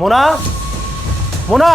মোনা? মোনা?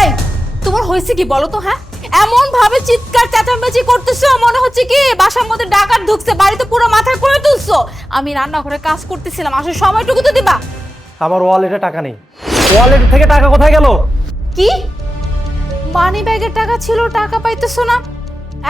এই তোমার হয়েছে কি বলো তো হ্যাঁ? এমন ভাবে চিৎকার চেঁচামেচি করতেছো মনে হচ্ছে কি বাসার মধ্যে ডাকাত ঢুকছে বাড়িতে পুরো মাথায় করে তুলছো। আমি রান্নাঘরে কাজ করতেছিলাম আসলে সময়টুকু তো দিবা। আমার ওয়ালেটে টাকা নেই। ওয়ালেট থেকে টাকা কোথায় গেল? কি? মানি ব্যাগের টাকা ছিল টাকা পাইতেছো না?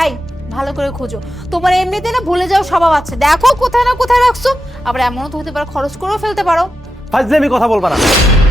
এই ভালো করে খোঁজো। তোমার এমনিতে না ভুলে যাও স্বভাব আছে। দেখো কোথায় না কোথায় রাখছো। আবার এমনও তো হতে পারে খরচ করেও ফেলতে পারো। ফাজলে আমি কথা বলব না।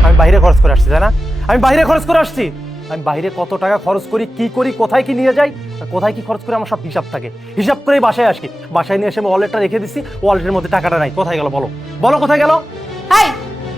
আমি বাইরে খরচ করে আসছি তাই না? আমি বাইরে খরচ করে আসছি। আমি বাইরে কত টাকা খরচ করি কি করি কোথায় কি নিয়ে যাই আর কোথায় কি খরচ করে আমার সব হিসাব থাকে। হিসাব করেই বাসায় আসি। বাসায় নিয়ে এসে আমি ওয়ালেটটা রেখে দিচ্ছি ওয়ালেটের মধ্যে টাকাটা নাই। কোথায় গেল বলো? বলো কোথায় গেল? হাই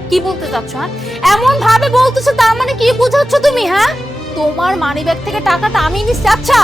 কি বলতে চাচ্ছ হ্যাঁ? এমন ভাবে বলতেছো তার মানে কি বোঝাচ্ছ তুমি হ্যাঁ? তোমার মানিব্যাগ থেকে টাকাটা আমি নিচ্ছি আচ্ছা।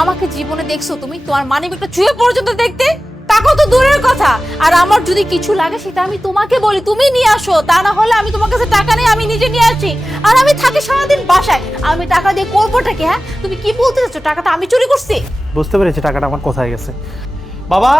আমাকে জীবনে দেখছ তুমি, তোমার মানিব্যাগটা ছুঁয়ে পর্যন্ত দেখতে? টাকা তো দূরের কথা। আর আমার যদি কিছু লাগে, সেটা আমি তোমাকে বলি। তুমি নিয়ে আসো, তা না হলে আমি তোমার কাছে টাকা নেই, আমি নিজে নিয়ে আসি আর আমি থাকি সারাদিন বাসায়। আমি টাকা দিয়ে করবোটা কি হ্যাঁ? তুমি কি বলতে চাচ্ছ? টাকাটা আমি চুরি করছি? বুঝতে পেরেছি, টাকাটা আমার কোথায় গেছে। বাবা!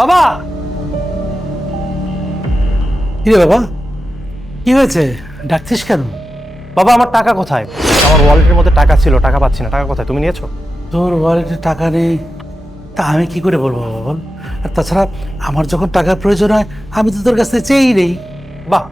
বাবা! কি কিরে বাবা? কি হয়েছে? ডাকছিস কেন? বাবা আমার টাকা কোথায়? আমার ওয়ালেটের মধ্যে টাকা ছিল টাকা পাচ্ছি না। টাকা কোথায়? তুমি নিয়েছো? তোর ওয়ালেটে টাকা নেই তা আমি কি করে বলব বাবা বল? আর তাছাড়া আমার যখন টাকার প্রয়োজন হয় আমি তো তোর কাছ চেয়েই নেই। বাহ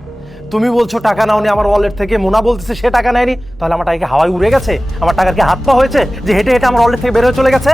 তুমি বলছো টাকা নাওনি আমার ওয়ালেট থেকে মোনা বলতেছে সে টাকা নেয়নি। তাহলে আমার টাকা কি হাওয়ায় উড়ে গেছে? আমার টাকার কি হাত পা হয়েছে যে হেঁটে হেঁটে আমার ওয়ালেট থেকে বের হয়ে চলে গেছে?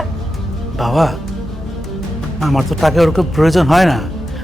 বাবা আমার তো টাকা ওরকম প্রয়োজন হয় না।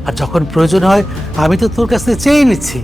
আর যখন প্রয়োজন হয় আমি তো তোর কাছ থেকে চেয়েই নিচ্ছি।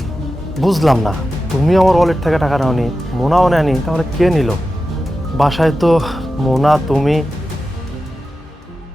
বুঝলাম না। তুমি আমার ওয়ালেট থেকে টাকা নাওনি মোনাও নেয়নি তাহলে কে নিল? বাসায় তো মোনা তুমি।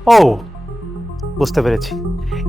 ও বুঝতে পেরেছি।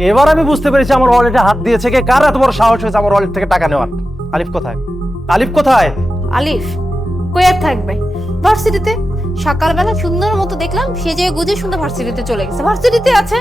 এবার আমি বুঝতে পেরেছি আমার ওয়ালেটে হাত দিয়েছে কে কার এত বড় সাহস হয়েছে আমার ওয়ালেট থেকে টাকা নেওয়ার? আলিফ কোথায়? আলিফ কোথায়? আলিফ কই আর থাকবে? ভার্সিটিতে? সকালবেলা সুন্দর মতো দেখলাম সে যে গুজে সুন্দর ভার্সিটিতে চলে গেছে। ভার্সিটিতে আছে?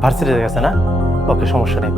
ভার্সিটিতে গেছে না? ওকে সমস্যা নেই।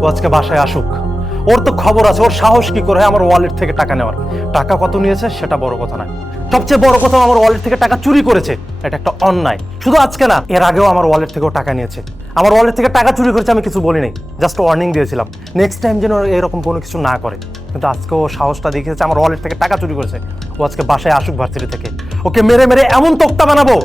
ও আজকে বাসায় আসুক। ওর তো খবর আছে, ওর সাহস কি করে আমার ওয়ালেট থেকে টাকা নেওয়ার? টাকা কত নিয়েছে সেটা বড় কথা নয়। সবচেয়ে বড় কথা আমার ওয়ালেট থেকে টাকা চুরি করেছে, এটা একটা অন্যায়। শুধু আজকে না, এর আগেও আমার ওয়ালেট থেকেও টাকা নিয়েছে। আমার ওয়ালেট থেকে টাকা চুরি করেছে আমি কিছু বলিনি জাস্ট ওয়ার্নিং দিয়েছিলাম। নেক্সট টাইম যেন এরকম কোনো কিছু না করে। কিন্তু আজকে ও সাহসটা দেখিয়েছে, আমার ওয়ালেট থেকে টাকা চুরি করেছে। ও আজকে বাসায় আসুক ভার্সিটি থেকে। ওকে মেরে মেরে এমন তক্তা বানাবো,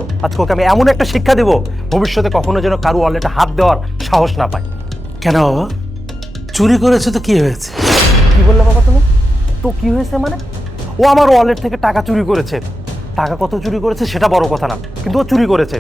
আজকে ওকে আমি এমন একটা শিক্ষা দিব, ভবিষ্যতে কখনো যেন কারও ওয়ালেটে হাত দেওয়ার সাহস না পায়। কেন বাবা? চুরি করেছে তো কি হয়েছে? কি বললে বাবা তুমি? তো কি হয়েছে মানে? ও আমার ওয়ালেট থেকে টাকা চুরি করেছে। টাকা কত চুরি করেছে সেটা বড় কথা না কিন্তু ও চুরি করেছে।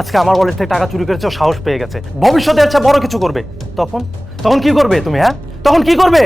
আজকে আমার ওয়ালেট থেকে টাকা চুরি করেছে ও সাহস পেয়ে গেছে। ভবিষ্যতে আচ্ছা বড় কিছু করবে। তখন? তখন কি করবে তুমি হ্যাঁ? তখন কি করবে?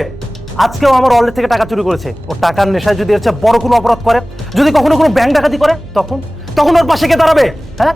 আজকেও আমার ওয়ালেট থেকে টাকা চুরি করেছে। ও টাকার নেশায় যদি হচ্ছে বড় কোনো অপরাধ করে যদি কখনো কোনো ব্যাংক ডাকাতি করে তখন? তখন ওর পাশে কে দাঁড়াবে হ্যাঁ?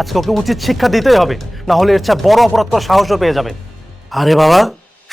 আজকে ওকে উচিত শিক্ষা দিতেই হবে না হলে এর চেয়ে বড় অপরাধ করার সাহসও পেয়ে যাবে। আরে বাবা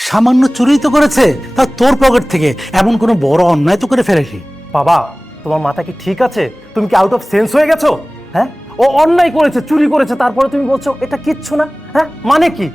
সামান্য চুরি তো করেছে তা তোর পকেট থেকে। এমন কোনো বড় অন্যায় তো করে ফেলেছি বাবা তোমার মাথা কি ঠিক আছে? তুমি কি আউট অফ সেন্স হয়ে গেছো? হ্যাঁ? ও অন্যায় করেছে চুরি করেছে তারপরে তুমি বলছো এটা কিচ্ছু না? হ্যাঁ? মানে কি?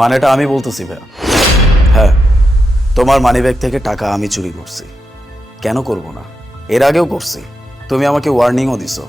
মানেটা আমি বলতেছি ভাইয়া। হ্যাঁ তোমার মানিব্যাগ থেকে টাকা আমি চুরি করছি। কেন করব না? এর আগেও করছি। তুমি আমাকে ওয়ার্নিংও দিছো।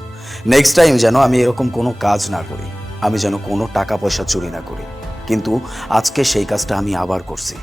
নেক্সট টাইম যেন আমি এরকম কোনো কাজ না করি আমি যেন কোনো টাকা পয়সা চুরি না করি। কিন্তু আজকে সেই কাজটা আমি আবার করছি।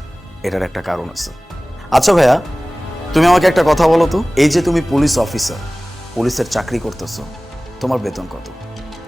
এটার একটা কারণ আছে। আচ্ছা ভাইয়া, তুমি আমাকে একটা কথা বলো তো। এই যে তুমি পুলিশ অফিসার, পুলিশের চাকরি করতেছো, তোমার বেতন কত?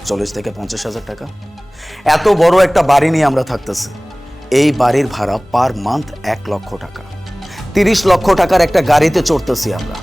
চল্লিশ থেকে পঞ্চাশ হাজার টাকা। এত বড় একটা বাড়ি নিয়ে আমরা থাকতেছি। এই বাড়ির ভাড়া পার মান্থ এক লক্ষ টাকা। তিরিশ লক্ষ টাকার একটা গাড়িতে চড়তেছি আমরা।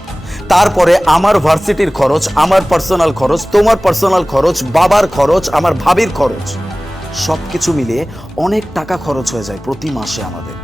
তারপরে আমার ভার্সিটির খরচ, আমার পার্সোনাল খরচ, তোমার পার্সোনাল খরচ, বাবার খরচ, আমার ভাবির খরচ। সব কিছু মিলিয়ে অনেক টাকা খরচ হয়ে যায় প্রতি মাসে আমাদের।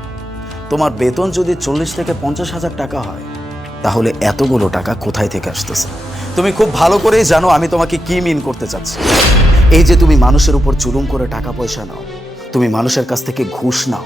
তোমার বেতন যদি চল্লিশ থেকে পঞ্চাশ হাজার টাকা হয়, তাহলে এতগুলো টাকা কোথায় থেকে আসতেছে? তুমি খুব ভালো করেই জানো আমি তোমাকে কি মিন করতে চাচ্ছি। এই যে তুমি মানুষের উপর চুলুম করে টাকা পয়সা নাও, তুমি মানুষের কাছ থেকে ঘুষ নাও,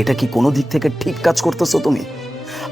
এটা কি কোনো দিক থেকে ঠিক কাজ করতেছো তুমি?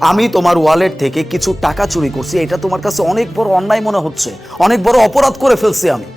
আমি তোমার ওয়ালেট থেকে কিছু টাকা চুরি করছি, এটা তোমার কাছে অনেক বড় অন্যায় মনে হচ্ছে, অনেক বড় অপরাধ করে ফেলছি আমি।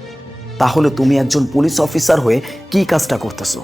তাহলে তুমি একজন পুলিশ অফিসার হয়ে কি কাজটা করতেছো?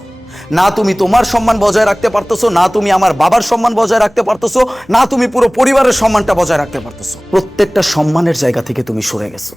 না তুমি তোমার সম্মান বজায় রাখতে পারতেছো, না তুমি আমার বাবার সম্মান বজায় রাখতে পারতেছো, না তুমি পুরো পরিবারের সম্মানটা বজায় রাখতে পারতেছো। প্রত্যেকটা সম্মানের জায়গা থেকে তুমি সরে গেছো।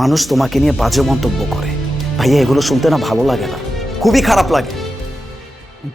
মানুষ তোমাকে নিয়ে বাজে মন্তব্য করে। ভাইয়া, এগুলো শুনতে না ভালো লাগে না। খুবই খারাপ লাগে।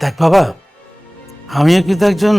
দেখ বাবা, আমিও কিন্তু একজন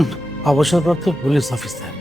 অবসরপ্রাপ্ত পুলিশ অফিসার।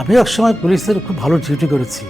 আমি একসময় পুলিশের খুব ভালো ডিউটি করেছি,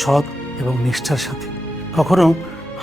সৎ এবং নিষ্ঠার সাথে। কখনো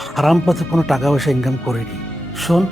হারাম পথে কোনো টাকা পয়সা ইনকাম করিনি। শোন,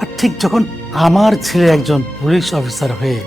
আর ঠিক যখন আমার ছেলে একজন পুলিশ অফিসার হয়ে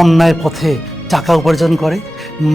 অন্যায় পথে টাকা উপার্জন করে,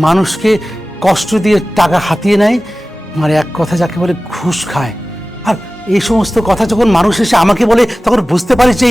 মানুষকে কষ্ট দিয়ে টাকা হাতিয়ে নেয় মানে এক কথা যাকে বলে ঘুষ খায়, আর এই সমস্ত কথা যখন মানুষ এসে আমাকে বলে, তখন বুঝতে পারি যে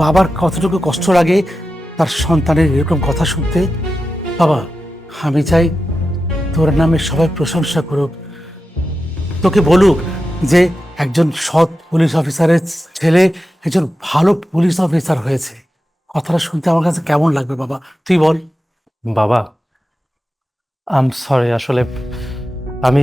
বাবার কতটুকু কষ্ট লাগে তার সন্তানের এরকম কথা শুনতে। বাবা, আমি চাই তোর নামে সবাই প্রশংসা করুক তোকে বলুক যে একজন সৎ পুলিশ অফিসারের ছেলে একজন ভালো পুলিশ অফিসার হয়েছে। কথাটা শুনতে আমার কাছে কেমন লাগবে বাবা? তুই বল। বাবা আম সরি আসলে আমি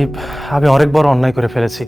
আমি অনেক বড় অন্যায় করে ফেলেছি।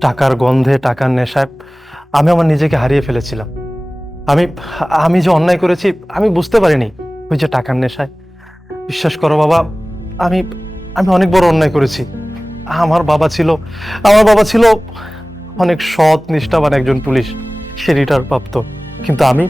টাকার গন্ধে, টাকার নেশায় আমি আমার নিজেকে হারিয়ে ফেলেছিলাম। আমি আমি যে অন্যায় করেছি, আমি বুঝতে পারিনি ওই যে টাকার নেশায়। বিশ্বাস করো বাবা, আমি আমি অনেক বড় অন্যায় করেছি। আমার বাবা ছিল, আমার বাবা ছিল অনেক সৎ, নিষ্ঠাবান একজন পুলিশ, সে রিটায়ার প্রাপ্ত কিন্তু আমি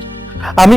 আমি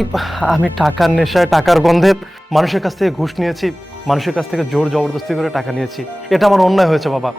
আমি টাকার নেশায়, টাকার গন্ধে মানুষের কাছ থেকে ঘুষ নিয়েছি, মানুষের কাছ থেকে জোর জবরদস্তি করে টাকা নিয়েছি। এটা আমার অন্যায় হয়েছে, বাবা।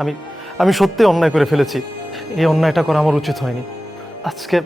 আমি আমি সত্যি অন্যায় করে ফেলেছি। এই অন্যায়টা করা আমার উচিত হয়নি। আজকে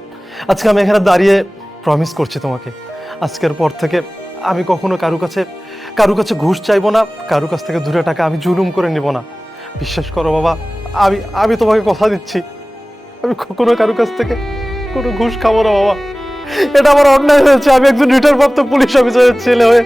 আজকে আমি এখানে দাঁড়িয়ে প্রমিস করছি তোমাকে। আজকের পর থেকে আমি কখনো কারু কাছে, কারও কাছে ঘুষ চাইব না, কারু কাছ থেকে দূরে টাকা আমি জুলুম করে নিব না। বিশ্বাস করো বাবা, আমি আমি তোমাকে কথা দিচ্ছি। আমি কখনো কারু কাছ থেকে কোনো ঘুষ খাব না বাবা। এটা আমার অন্যায় হয়েছে, আমি একজন রিটার্ন প্রাপ্ত পুলিশ অফিসারের ছেলে হয়ে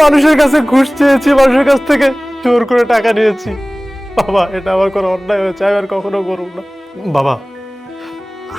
মানুষের কাছে ঘুষ চেয়েছি, মানুষের কাছ থেকে জোর করে টাকা নিয়েছি। বাবা, এটা আমার কোনো অন্যায় হয়েছে, আমি আর কখনো করব না। বাবা,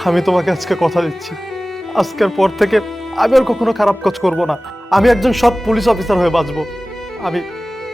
আমি তোমাকে আজকে কথা দিচ্ছি। আজকের পর থেকে আমি আর কখনো খারাপ কাজ করব না। আমি একজন সৎ পুলিশ অফিসার হয়ে বাঁচবো। আমি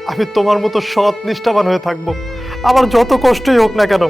আমি তোমার মতো সৎ, নিষ্ঠাবান হয়ে থাকব। আমার যত কষ্টই হোক না কেন,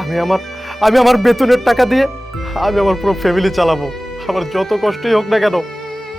আমি আমার আমি আমার বেতনের টাকা দিয়ে, আমি আমার পুরো ফ্যামিলি চালাবো। আমার যত কষ্টই হোক না কেন,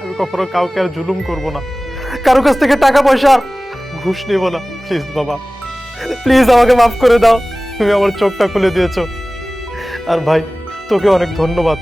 আমি কখনো কাউকে আর জুলুম করব না। কারও কাছ থেকে টাকা পয়সা ঘুষ নিব না। প্লিজ বাবা প্লিজ আমাকে মাফ করে দাও। তুমি আমার চোখটা খুলে দিয়েছ। আর ভাই, তোকে অনেক ধন্যবাদ।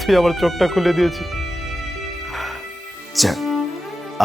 তুই আমার চোখটা খুলে দিয়েছিস।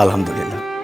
আলহামদুলিল্লাহ।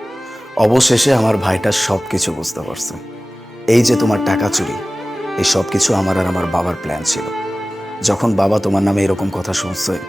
অবশেষে আমার ভাইটা সব কিছু বুঝতে পারছে। এই যে তোমার টাকা চুরি, এই সব কিছু আমার আর আমার বাবার প্ল্যান ছিল। যখন বাবা তোমার নামে এরকম কথা শুনছে,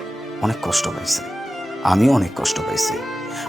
অনেক কষ্ট পাইছে। আমিও অনেক কষ্ট পাইছি।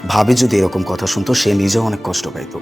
ভাবি যদি এরকম কথা শুনতো, সে নিজেও অনেক কষ্ট পাইতো।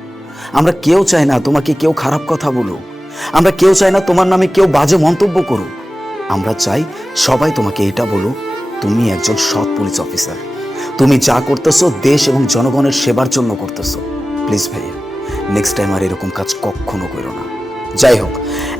আমরা কেউ চাই না তোমাকে কেউ খারাপ কথা বলুক। আমরা কেউ চাই না তোমার নামে কেউ বাজে মন্তব্য করুক। আমরা চাই সবাই তোমাকে এটা বলুক, তুমি একজন সৎ পুলিশ অফিসার তুমি যা করতেছো, দেশ এবং জনগণের সেবার জন্য করতেছো। প্লিজ ভাইয়া নেক্সট টাইম আর এরকম কাজ কখনো করো না। যাই হোক,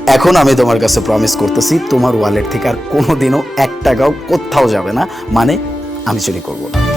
এখন আমি তোমার কাছে প্রমিস করতেছি, তোমার ওয়ালেট থেকে আর কোনো দিনও এক টাকাও কোথাও যাবে না। মানে আমি চুরি করব না।